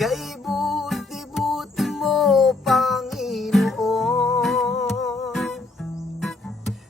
Kay buti-buti mo, Panginoon.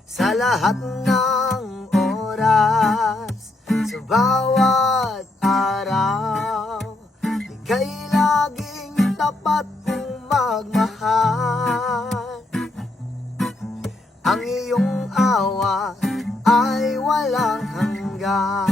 Sa lahat ng oras Sa bawat araw Ika'y laging tapat kong magmahal. Ang iyong awa ay walang hanggan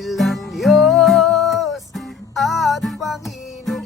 Dakilang Diyos at Panginoon.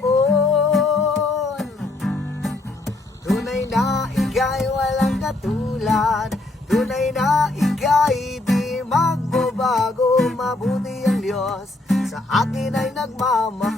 Tunay na ika'y walang katulad. Tunay na ika'y di magbabago. Mabuti ang Diyos sa akin ay nagmamahal.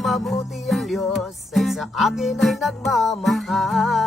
Mabuti ang Diyos ay sa akin ay nagmamahal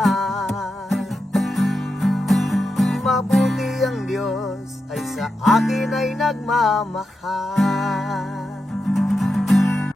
Ang Diyos ay sa akin ay nagmamahal